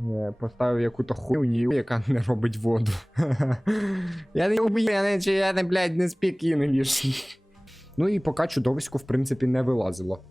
е, поставив яку-то хуйню, яка не робить воду. я не вб'ю, я не, чи я не, блядь, не спік інгліш. ну і поки чудовисько, в принципі, не вилазило.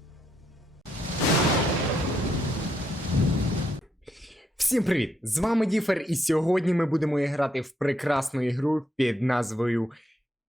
Всім привіт! З вами Діфер, і сьогодні ми будемо грати в прекрасну ігру під назвою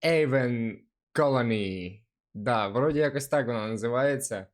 Avon Colony. Да, вроді якось так вона називається.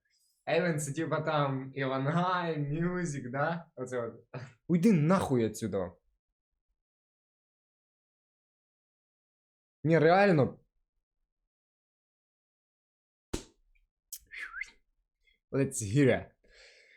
Це типа там Івангай, Music, да? Оце от. Уйди нахуй отсюда. Ні, реально. Let's hear it.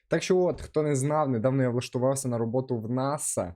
Так що, от, хто не знав, недавно я влаштувався на роботу в НАСА.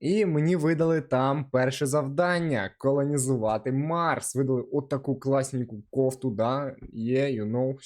І мені видали там перше завдання колонізувати Марс. Видали от таку класненьку кофту, да? Є, you know.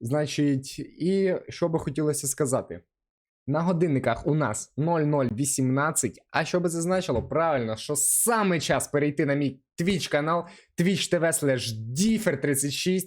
Значить, і що би хотілося сказати? На годинниках у нас 0018. А що би це значило? Правильно, що саме час перейти на мій Twitch канал Twitch TV slash Differ36.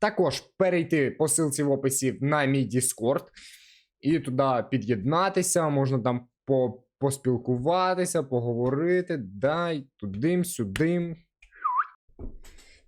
Також перейти по ссылці в описі на мій Discord. І туди під'єднатися, можна там по, поспілкуватися, поговорити. Дай тудим, сюдим.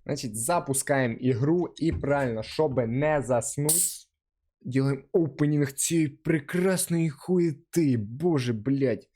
Значить, запускаємо ігру і правильно, щоб не заснуть. Делаем опенінг цієї прекрасної хуєти. Боже, блядь.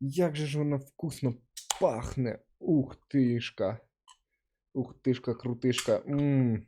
Як же ж вона вкусно пахне. Ух тишка. Ух тишка, крутишка. Ммм.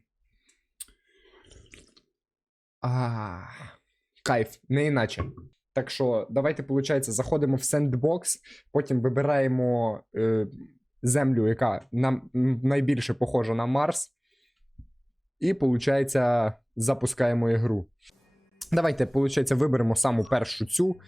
А, кайф, не іначе. Так що, давайте, виходить, заходимо в сендбокс, потім вибираємо е, землю, яка нам найбільше похожа на Марс. І, виходить, запускаємо ігру. Давайте, виходить, виберемо саму першу цю.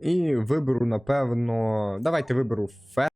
І виберу, напевно. Давайте виберу фер.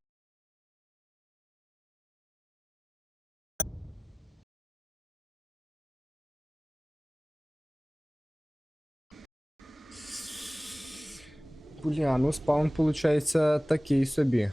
Бля, ну спаун получається такий собі.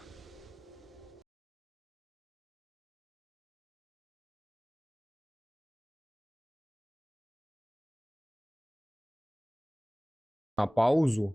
На паузу.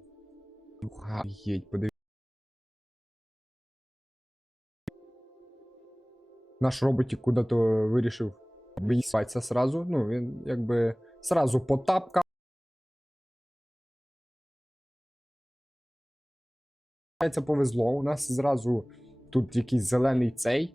Єдь, подивись. Наш роботик куди-то вирішив виїсатися сразу. Ну, він якби сразу потапка. Це повезло. У нас зразу тут якийсь зелений цей.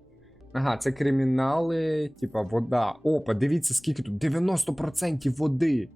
Ага, це кримінали, типа вода. Опа, дивіться, скільки тут. 90% води.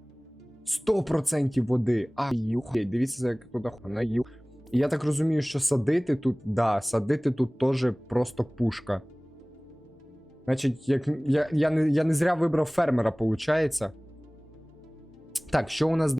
100% води. А, юхай, дивіться, як тут охуєнно. Ю. І я так розумію, що садити тут, да, садити тут теж просто пушка. Значить, як, я, я, не, я не зря вибрав фермера, получається. Так, що у нас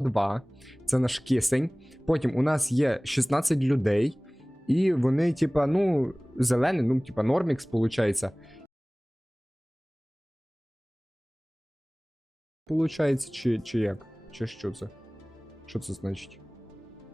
Два. Це наш кисень. Потім у нас є 16 людей, і вони, типа, ну, зелені, ну, типа, нормікс, получається. Получається, чи, чи як? Чи що це? Що це значить?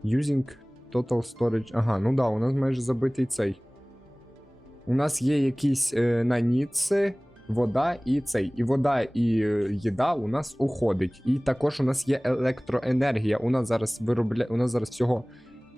Using total storage. Ага, ну да, у нас майже забитий цей. У нас є якісь е, наніци, вода і цей. І вода і е, їда у нас уходить. І також у нас є електроенергія. У нас зараз виробля... у нас зараз всього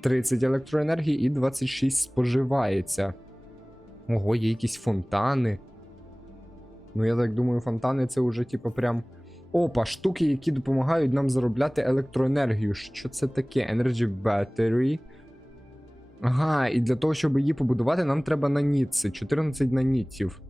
30 електроенергії і 26 споживається. Ого, є якісь фонтани. Ну, я так думаю, фонтани це вже, типу, прям. Опа, штуки, які допомагають нам заробляти електроенергію. Що це таке? Energy Battery. Ага, і для того, щоб її побудувати, нам треба наніци. 14 нанітів.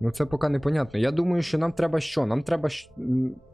Ну, це поки непонятно. Я думаю, що нам треба що? Нам треба.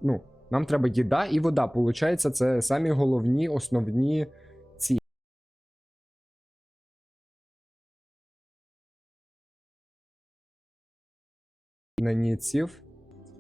Ну, нам треба їда і вода. Получається, це самі головні, основні ці.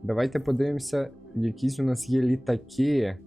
Давайте подивимося, якісь у нас є літаки.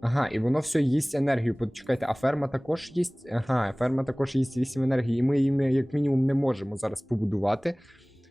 Ага, і воно все їсть енергію. Почекайте, а ферма також їсть. Ага, ферма також їсть 8 енергії. І ми її як мінімум не можемо зараз побудувати.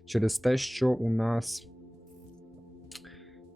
Через те, що у нас.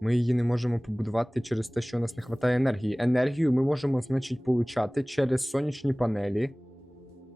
Ми її не можемо побудувати через те, що у нас не вистачає енергії. Енергію ми можемо, значить, получати через сонячні панелі.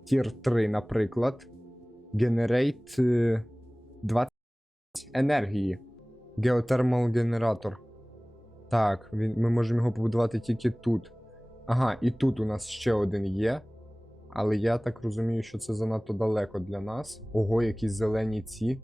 Тір 3, наприклад. Generate е, 20 енергії. Geothermal генератор. Так, він, ми можемо його побудувати тільки тут. Ага, і тут у нас ще один є. Але я так розумію, що це занадто далеко для нас. Ого, якісь зелені ці.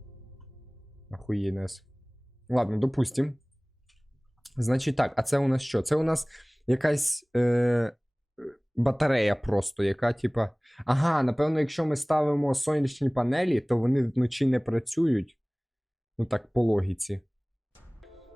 Ахуєнес. Ладно, допустим. Значить так, а це у нас що? Це у нас якась е, батарея просто, яка, типа. Ага, напевно, якщо ми ставимо сонячні панелі, то вони вночі не працюють. Ну так, по логіці.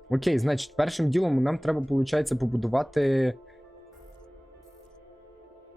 Окей, значить, першим ділом нам треба, виходить, побудувати.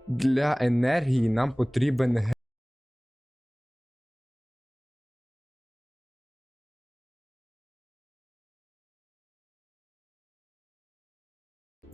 Для енергії нам потрібен.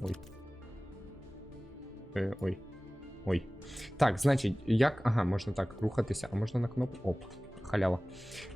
Ой. Е, ой. Ой. Так, значить, як. Ага, можна так рухатися, а можна на кнопку. Оп, халява.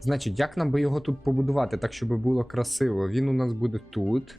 Значить, як нам би його тут побудувати, так, щоб було красиво? Він у нас буде тут.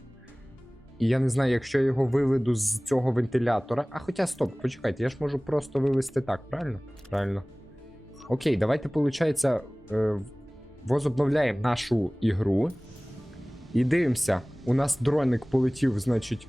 І я не знаю, якщо я його виведу з цього вентилятора. А хоча стоп, почекайте, я ж можу просто вивести так, правильно? Правильно. Окей, давайте, виходить, е, возобновляємо нашу ігру. І дивимося. У нас дроник полетів, значить.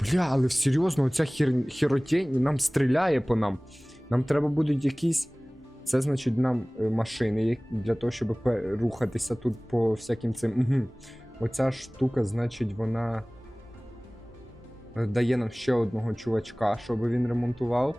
Бля, але серйозно, оця хір... хіротень нам стріляє по нам. Нам треба будуть якісь. Це значить нам е, машини для того, щоб рухатися тут по всяким цим. Угу. Оця штука, значить, вона е, дає нам ще одного чувачка, щоб він ремонтував.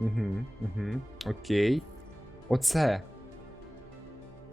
Угу, угу. Окей. Оце.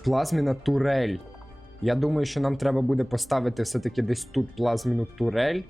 Плазміна турель. Я думаю, що нам треба буде поставити все-таки десь тут плазміну турель.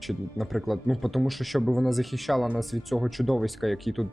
Чи, наприклад, ну, тому що щоб вона захищала нас від цього чудовиська, який тут.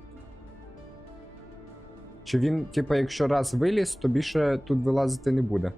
Чи він, типа, якщо раз виліз, то більше тут вилазити не буде.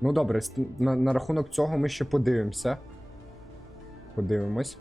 Ну добре, на, на рахунок цього ми ще подивимося. Подивимось.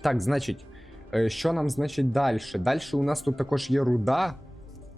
Так, значить, е, що нам значить далі? Далі у нас тут також є руда,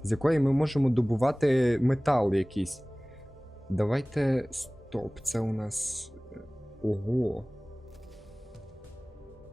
з якої ми можемо добувати метал якийсь. Давайте. Стоп, це у нас. Ого.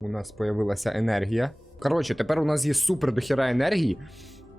У нас появилася енергія. Коротше, тепер у нас є супер дохіра енергії.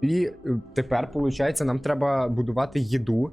І е, тепер, виходить, нам треба будувати їду,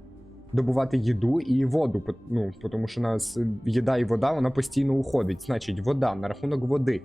добувати їду і воду. Ну, тому що у нас їда і вода вона постійно уходить. Значить, вода на рахунок води.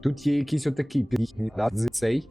Тут є якийсь отакий цей.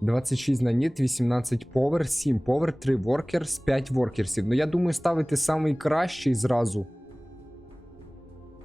26 наніт, 18 повер, 7 повер, 3 воркерс, 5 воркерсів. Ну я думаю, ставити самий кращий зразу.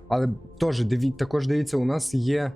Але теж дивіть, також дивіться, у нас є.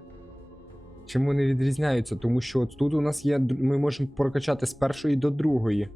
Чим вони відрізняються? Тому що от тут у нас є. Ми можемо прокачати з першої до другої.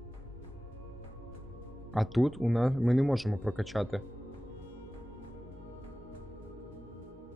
А тут у нас ми не можемо прокачати.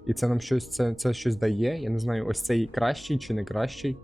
І це нам щось це, це щось дає. Я не знаю, ось цей кращий чи не кращий.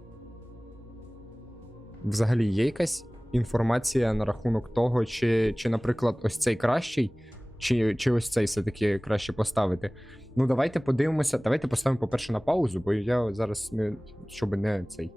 Взагалі є якась інформація на рахунок того, чи, чи наприклад, ось цей кращий, чи, чи ось цей все-таки краще поставити. Ну, давайте подивимося. Давайте поставимо, по-перше, на паузу, бо я зараз не. щоб не цей.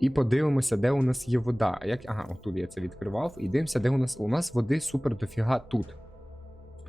І подивимося, де у нас є вода. А як. Ага, отут я це відкривав. І дивимося, де у нас. У нас води супер дофіга тут.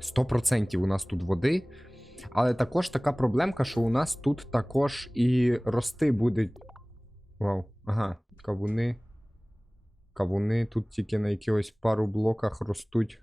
100% у нас тут води. Але також така проблемка, що у нас тут також і рости будуть. Вау, ага, кавуни. Кавуни тут тільки на якихось пару блоках ростуть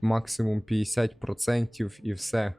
максимум 50% і все.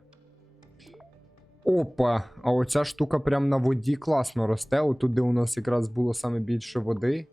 Опа! А оця штука прям на воді класно росте. Отут, де у нас якраз було саме більше води.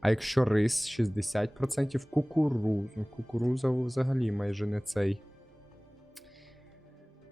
А якщо рис 60% кукурузу. Кукуруза взагалі майже не цей.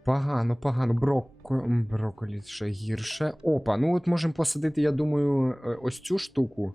Погано, погано. Броко... м, Брокколі ще гірше. Опа, ну от можемо посадити, я думаю, е, ось цю штуку.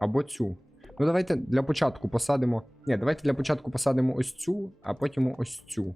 Або цю. Ну, давайте для початку посадимо. Ні, давайте для початку посадимо ось цю, а потім ось цю.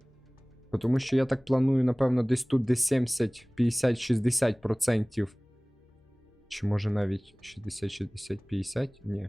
Тому що я так планую, напевно, десь тут десь 70, 50, 60%. Чи може навіть 60, 60, 50? Ні.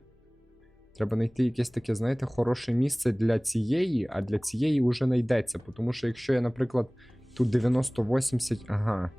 Треба знайти якесь таке, знаєте, хороше місце для цієї, а для цієї вже знайдеться. Тому що якщо я, наприклад, тут 90-80. Ага,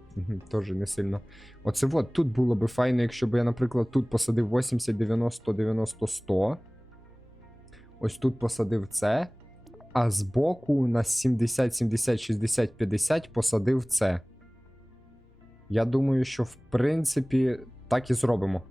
теж не сильно. Оце от тут було би файно, якщо б я, наприклад, тут посадив 80, 90, 90, 100. Ось тут посадив це. А збоку на 70, 70, 60, 50 посадив це. Я думаю, що в принципі так і зробимо.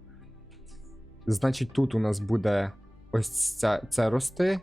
Значить, тут у нас буде ось це, це рости.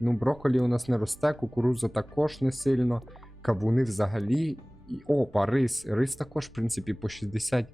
Ну, брокколі у нас не росте, кукуруза також не сильно. Кавуни взагалі. І, опа, рис. Рис також, в принципі, по 60.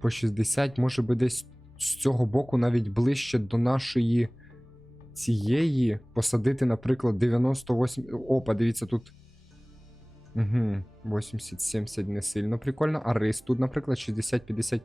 По 60, може би десь з цього боку навіть ближче до нашої цієї посадити, наприклад, 98. Опа, дивіться, тут. Угу, 80-70 не сильно прикольно. А рис тут, наприклад, 60-50.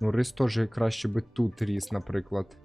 Ну, рис теж краще би тут ріс, наприклад.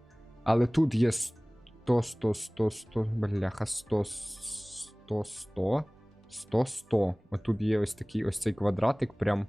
Але тут є 100, 100, 100, 100, бляха, 100, 100, 100, 100, 100. Отут є ось такий ось цей квадратик, прям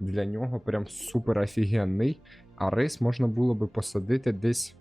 для нього прям супер офігенний. А рис можна було би посадити десь.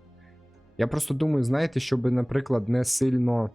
Я просто думаю, знаєте, щоб, наприклад, не сильно.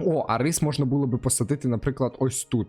О, а рис можна було би посадити, наприклад, ось тут.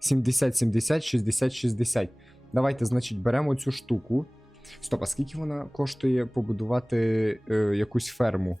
70-70, 60-60. Давайте, значить, беремо цю штуку. Стоп, а скільки вона коштує побудувати е, якусь ферму?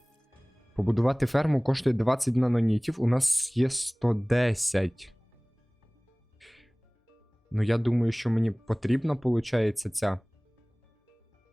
Побудувати ферму коштує 20 нанонітів. У нас є 110. Ну, я думаю, що мені потрібна, виходить, ця.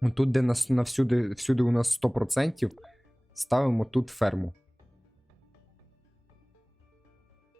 Ну, Тут, де нас навсюди, всюди у нас 100%, ставимо тут ферму.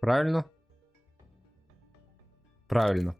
Правильно? Правильно.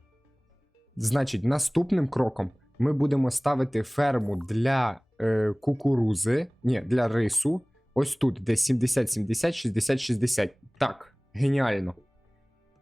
Значить, наступним кроком ми будемо ставити ферму для е, кукурузи, ні, для рису. Ось тут, де 70-70, 60-60. Так, геніально.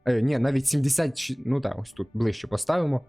Е, ні, навіть 70. Ну так, ось тут ближче поставимо.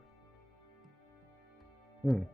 Ну,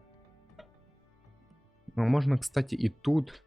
можна, кстати, і тут.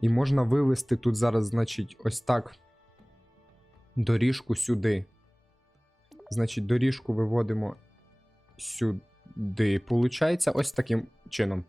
І можна вивести тут зараз, значить, ось так. Доріжку сюди. Значить, доріжку виводимо сюди. Получається, ось таким чином.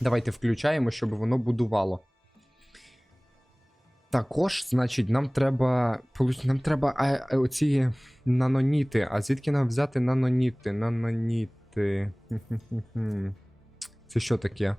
Давайте включаємо, щоб воно будувало. Також, значить, нам треба. Нам треба а, а, оці наноніти. А звідки нам взяти наноніти? Наноніти. Це що таке?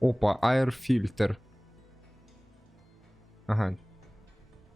Опа, аерфільтр. Ага.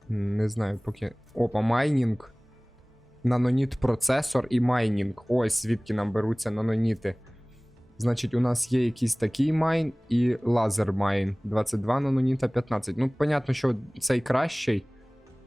Не знаю, поки. Опа, майнінг. Наноніт процесор і майнінг. Ось звідки нам беруться наноніти. Значить, у нас є якийсь такий майн і лазер майн. 22 наноніта 15. Ну, понятно, що цей кращий.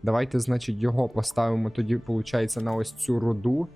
Давайте, значить, його поставимо тоді, виходить, на ось цю руду.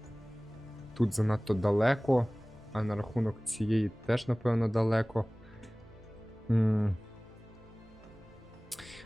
Тут занадто далеко. А на рахунок цієї теж, напевно, далеко. М.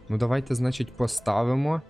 Ну, давайте, значить, поставимо,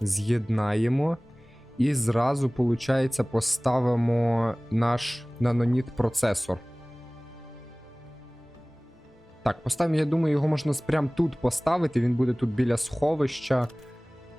з'єднаємо. І зразу, виходить, поставимо наш наноніт процесор. Так, поставимо, я думаю, його можна прямо тут поставити. Він буде тут біля сховища.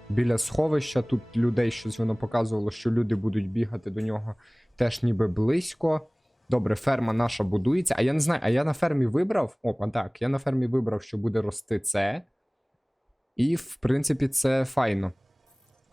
Біля сховища. Тут людей щось воно показувало, що люди будуть бігати до нього теж ніби близько. Добре, ферма наша будується. А я не знаю, а я на фермі вибрав. Опа, так, я на фермі вибрав, що буде рости це. І, в принципі, це файно.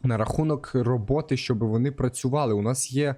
На рахунок роботи, щоб вони працювали. У нас є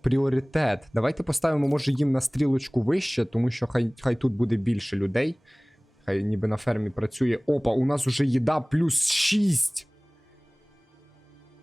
пріоритет. Давайте поставимо, може, їм на стрілочку вище, тому що хай, хай тут буде більше людей. Хай ніби на фермі працює. Опа, у нас уже їда плюс 6.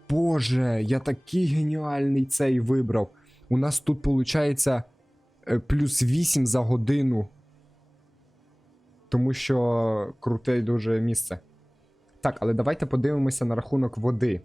Боже, я такий геніальний цей вибрав. У нас тут виходить плюс 8 за годину. Тому що круте дуже місце. Так, але давайте подивимося на рахунок води.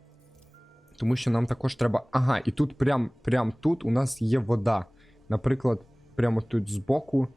Тому що нам також треба. Ага, і тут прям, прям тут у нас є вода. Наприклад, прямо тут збоку.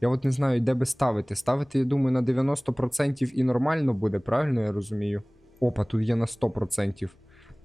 Я от не знаю, де би ставити. Ставити, я думаю, на 90% і нормально буде, правильно я розумію? Опа, тут є на 100%.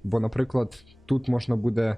Бо, наприклад, тут можна буде.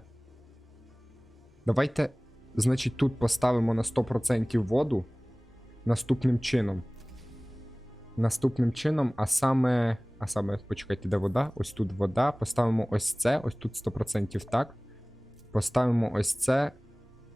Давайте, значить, тут поставимо на 100% воду наступним чином. Наступним чином, а саме. А саме, почекайте, де вода? Ось тут вода. Поставимо ось це, ось тут 100% так. Поставимо ось це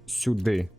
сюди.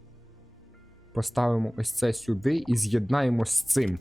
Поставимо ось це сюди і з'єднаємо з цим.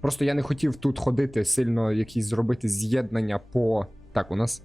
Просто я не хотів тут ходити сильно якісь зробити з'єднання по. Так, у нас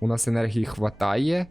у нас енергії хватає,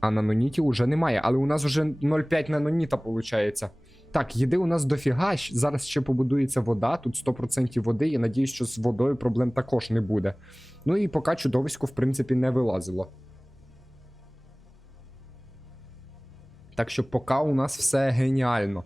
а нанонітів уже немає. Але у нас вже 0,5 наноніта виходить. Так, їди у нас дофіга. Зараз ще побудується вода, тут 100% води. Я надіюсь, що з водою проблем також не буде. Ну і поки чудовисько, в принципі, не вилазило. Так що поки у нас все геніально.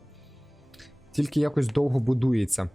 тільки якось довго будується.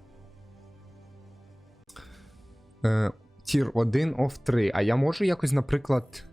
Е, Тір 1 of 3. А я можу якось, наприклад.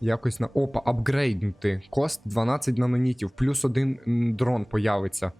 Якось на. Опа, апгрейднути. Кост 12 нанонітів, плюс один дрон появиться.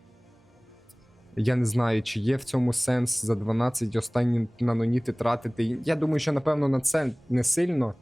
Я не знаю, чи є в цьому сенс за 12 останні наноніти тратити. Я думаю, що напевно на це не сильно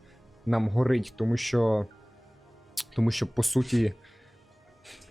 нам горить, тому що. Тому що, по суті.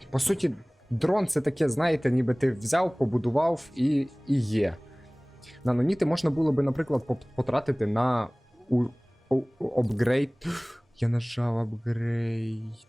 По суті, дрон це таке, знаєте, ніби ти взяв, побудував і, і є. Наноніти можна було би, наприклад, потратити на у, у, у-. Я нажав апгрейд.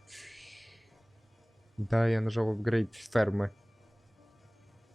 Да, я нажав апгрейд ферми.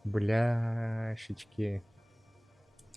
Бляшечки.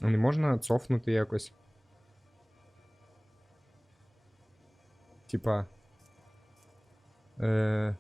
Не можна цофнути якось. Типа. Е...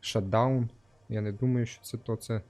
Шатдаун. Я не думаю, що це то це.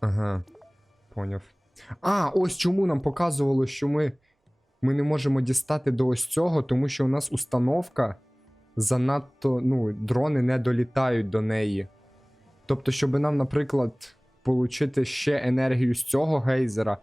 Ага. Поняв. А, ось чому нам показувало, що ми. Ми не можемо дістати до ось цього, тому що у нас установка занадто. Ну, дрони не долітають до неї. Тобто, щоб нам, наприклад, отримати ще енергію з цього гейзера,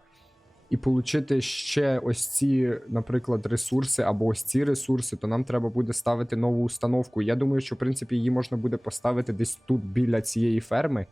і отримати ще ось ці, наприклад, ресурси або ось ці ресурси, то нам треба буде ставити нову установку. Я думаю, що в принципі її можна буде поставити десь тут біля цієї ферми.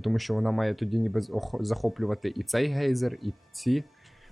Тому що вона має тоді ніби захоплювати і цей гейзер, і ці.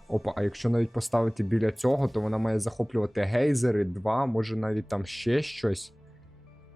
Опа, а якщо навіть поставити біля цього, то вона має захоплювати гейзери, два, може навіть там ще щось.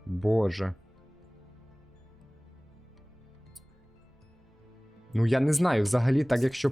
Боже. Ну, я не знаю, взагалі, так якщо.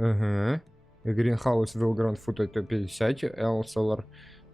Ага. Greenhouse will grant food at 50, L solar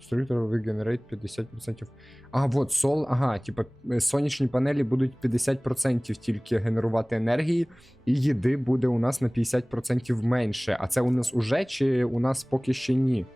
structure will 50%. А, вот, сол, ага, типа е, сонячні панелі будуть 50% тільки генерувати енергії, і їди буде у нас на 50% менше. А це у нас уже чи у нас поки ще ні?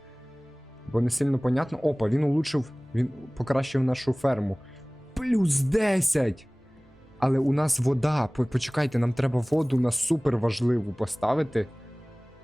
Бо не сильно понятно. Опа, він улучшив, він покращив нашу ферму. Плюс 10! Але у нас вода. Почекайте, нам треба воду на супер важливу поставити.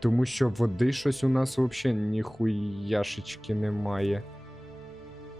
Тому що води щось у нас взагалі ніхуяшечки немає.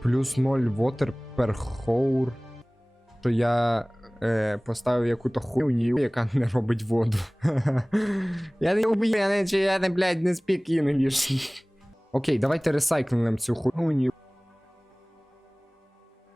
Плюс 0 water per hour. Що я е, поставив яку-то хуйню, яка не робить воду. я не уб'єний, чи я не, блядь, не speak English. Окей, давайте ресайклинем цю хуйню.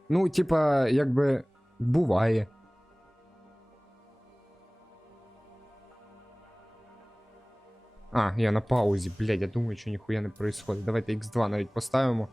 Ну, типа, якби буває. А, я на паузі, блядь, я думаю, що ніхуя не происходит. Давайте X2 навіть поставимо.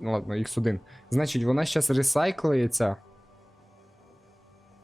Ну ладно, X1. Значить, вона зараз ресайклається.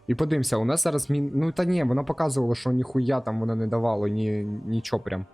І подивимося, у нас зараз мін. Ну та ні, вона показувала, що ніхуя там вона не давало, ні, нічого прям.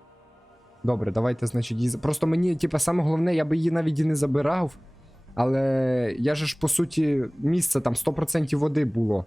Добре, давайте, значить, її. Просто мені, типа, саме головне, я би її навіть і не забирав. Але я же ж, по суті, місце там 100% води було.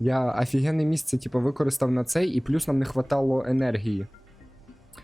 Я офігенне місце, типу, використав на цей, і плюс нам не хватало енергії.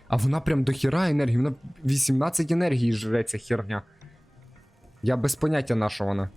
А вона прям до хіра енергії, вона 18 енергії жре ця херня. Я без поняття на що вона.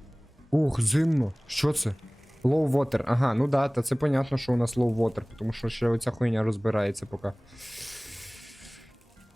Ух, зимно. Що це? Low water. Ага, ну да, та це понятно, що у нас low water, тому що ще оця хуйня розбирається поки.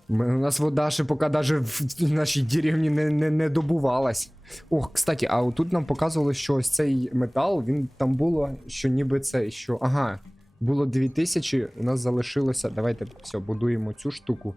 У нас вода ще поки даже в нашій деревні не, не, не добувалась. Ох, кстати, а отут нам показували, що ось цей метал, він там було, що ніби це, що. Ага, було 2000, у нас залишилося. Давайте все, будуємо цю штуку.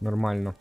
Нормально.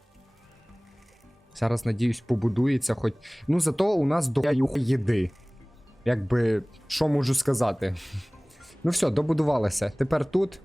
Зараз, надіюсь, побудується хоч. Ну, зато у нас до їди. Якби, що можу сказати? Ну все, добудувалося. Тепер тут.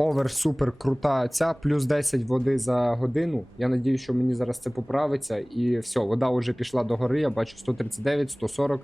Овер супер крута ця, плюс 10 води за годину. Я надію, що мені зараз це поправиться. І все, вода вже пішла до гори. Я бачу 139, 140.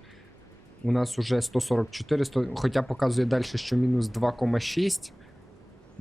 У нас уже 144, 100, хоча показує далі, що мінус 2,6.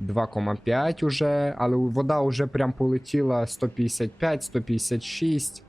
2,5 уже, але вода вже прям полетіла 155, 156.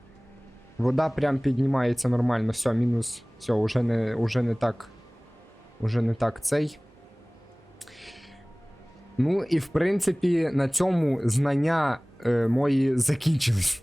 Вода прям піднімається нормально. Все, мінус. Все, уже не, уже не так. Уже не так цей. Ну, і в принципі, на цьому знання е, мої закінчились.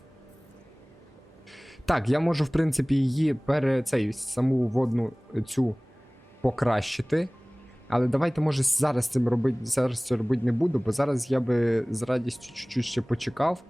Так, я можу, в принципі, її пере цей саму водну цю покращити. Але давайте, може, зараз цим робити, зараз це робити не буду, бо зараз я би з радістю чуть-чуть ще почекав.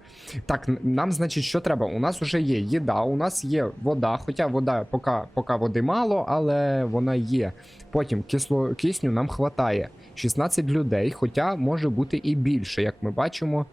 Так, нам, значить, що треба? У нас вже є їда, у нас є вода, хоча вода поки, поки води мало, але вона є. Потім кисло, кисню нам хватає. 16 людей, хоча може бути і більше, як ми бачимо.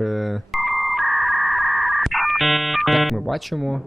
Е... Як ми бачимо.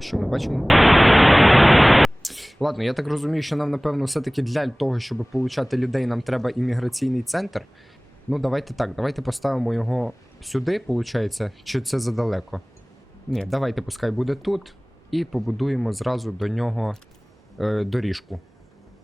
Що ми бачимо? Ладно, я так розумію, що нам, напевно, все-таки для того, щоб получати людей, нам треба імміграційний центр. Ну, давайте так, давайте поставимо його сюди, виходить, чи це задалеко? Ні, давайте, пускай буде тут. І побудуємо зразу до нього е, доріжку.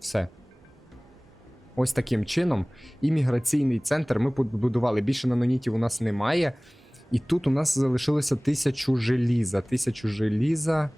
Все. Ось таким чином. Імміграційний центр ми побудували. Більше нанонітів у нас немає. І тут у нас залишилося тисячу желіза. Тисячу желіза.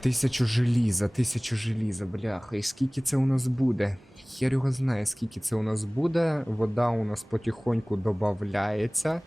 Тисячу желіза, тисячу желіза, бляха. І скільки це у нас буде? Хер його знає, скільки це у нас буде. Вода у нас потихоньку додається.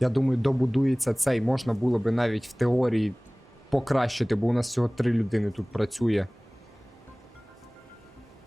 Я думаю, добудується цей. Можна було би навіть в теорії покращити, бо у нас всього три людини тут працює.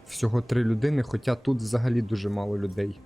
Всього три людини, хоча тут взагалі дуже мало людей.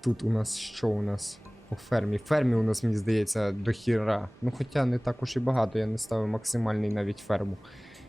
Тут у нас що у нас? По фермі. Фермі у нас, мені здається, до хіра. Ну, хоча не також і багато, я не ставив максимальний навіть ферму.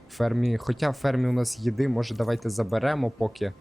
Фермі. Хоча фермі у нас їди, може давайте заберемо поки.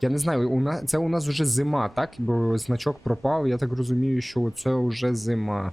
Я не знаю, у нас, це у нас вже зима, так? Бо значок пропав, я так розумію, що це вже зима.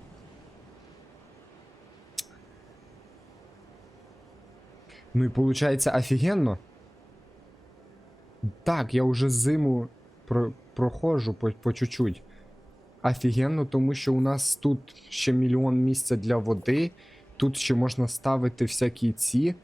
Ну і виходить офігенно. Так, я вже зиму про, проходжу по, по чуть-чуть. Офігенно, тому що у нас тут ще мільйон місця для води. Тут ще можна ставити всякі ці.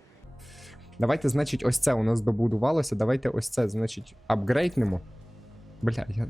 Давайте, значить, ось це у нас добудувалося. Давайте ось це, значить, апгрейднемо. Бля, я.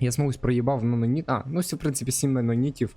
Я знову проїбав наноніт. А, ну, це, в принципі, 7 нанонітів.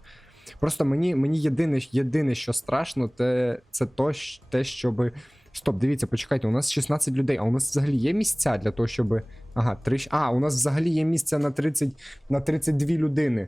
Просто мені, мені єдине, єдине, що страшно, те, це то, те, щоб. Стоп, дивіться, почекайте, у нас 16 людей, а у нас взагалі є місця для того, щоб. Ага, 3... А, у нас взагалі є місця на 30... на 32 людини.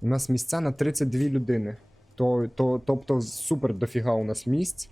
У нас місця на 32 людини. То, то, тобто, супер дофіга у нас місць.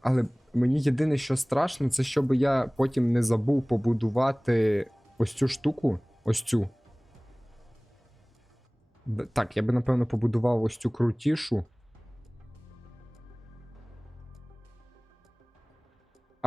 Але мені єдине, що страшно, це щоб я потім не забув побудувати ось цю штуку. Ось цю. Так, я би напевно побудував ось цю крутішу.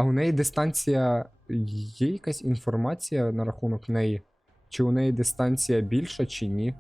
А у неї дистанція. Є якась інформація на рахунок неї? Чи у неї дистанція більша, чи ні?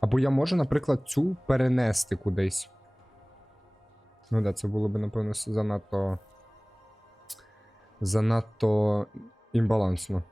Або я можу, наприклад, цю перенести кудись. Ну да, це було б, напевно, занадто. Занадто імбалансно.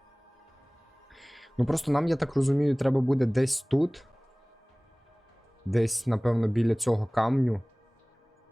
Ну просто нам, я так розумію, треба буде десь тут. Десь, напевно, біля цього камню.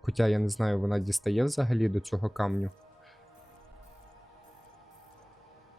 Хоча я не знаю, вона дістає взагалі до цього камню.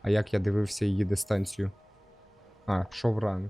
А як я дивився її дистанцію? А, шовранг.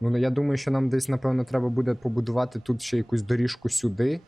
Ну, ну, я думаю, що нам десь, напевно, треба буде побудувати тут ще якусь доріжку сюди.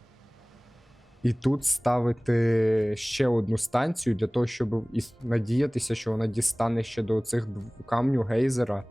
І тут ставити ще одну станцію для того, щоб надіятися, що вона дістане ще до цих камню гейзера.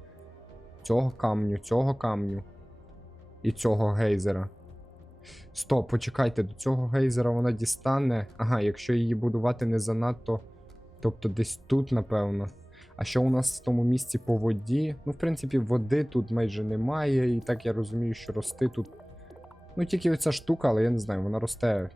Цього камню, цього камню. І цього гейзера. Стоп, почекайте, до цього гейзера вона дістане. Ага, якщо її будувати не занадто. Тобто десь тут, напевно. А що у нас в тому місці по воді? Ну, в принципі, води тут майже немає, і так я розумію, що рости тут. Ну, тільки оця штука, але я не знаю, вона росте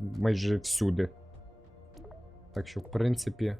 майже всюди. Так що, в принципі.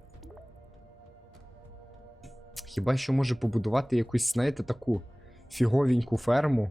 Хіба що може побудувати якусь, знаєте, таку фіговеньку ферму.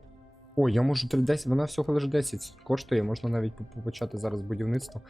О, я можу 310, вона всього лише 10 коштує, можна навіть по- по- почати зараз будівництво.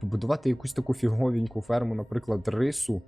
Побудувати якусь таку фіговеньку ферму, наприклад, рису.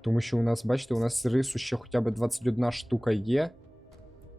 Тому що у нас, бачите, у нас рису ще хоча б 21 штука є.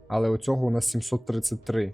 Але оцього у нас 733.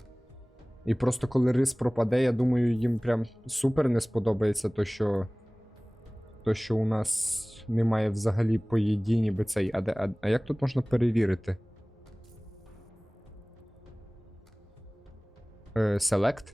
І просто коли рис пропаде, я думаю, їм прям супер не сподобається то, що. То, що у нас немає взагалі по їді, ніби цей. А, а, а як тут можна перевірити? Select?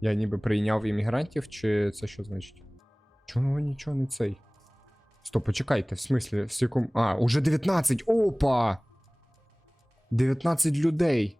Я ніби прийняв іммігрантів, чи це що значить? Чого нічого не цей? Стоп, почекайте, в смислі, в якому. А, уже 19! Опа! 19 людей.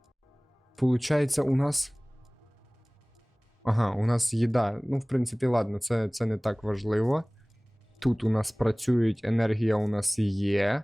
Получається, у нас. Ага, у нас їда. Ну, в принципі, ладно, це, це не так важливо. Тут у нас працюють, енергія у нас є.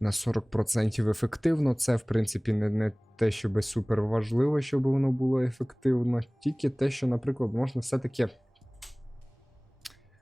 На 40% ефективно. Це, в принципі, не, не те, щоб супер важливо, щоб воно було ефективно. Тільки те, що, наприклад, можна все-таки.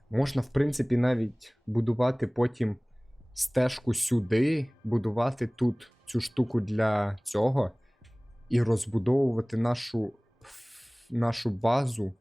Можна, в принципі, навіть будувати потім стежку сюди, будувати тут цю штуку для цього і розбудовувати нашу, нашу базу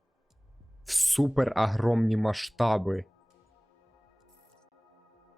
в супер огромні масштаби.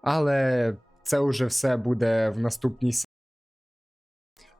Але це вже все буде в наступній серії.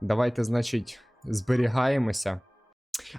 Давайте, значить, зберігаємося.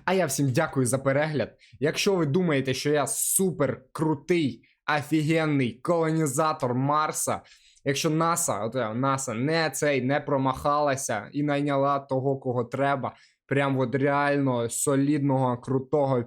А я всім дякую за перегляд. Якщо ви думаєте, що я супер крутий, офігенний колонізатор Марса, якщо НАСА, от НАСА не цей не промахалася і найняла того, кого треба, прям от реально солідного, крутого,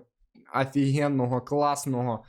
офігенного, класного.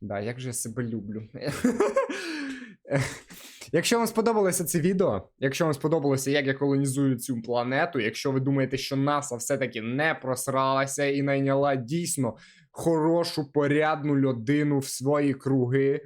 Да, як же я себе люблю. Якщо вам сподобалося це відео, якщо вам сподобалося, як я колонізую цю планету, якщо ви думаєте, що НАСА все-таки не просралася і найняла дійсно хорошу, порядну людину в свої круги,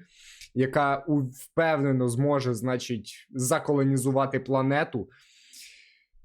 яка впевнено зможе, значить, заколонізувати планету.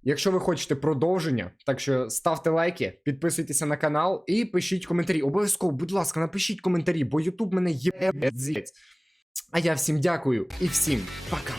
Якщо ви хочете продовження, так що ставте лайки, підписуйтеся на канал і пишіть коментарі. Обов'язково, будь ласка, напишіть коментарі, бо Ютуб мене є. А я всім дякую і всім пока.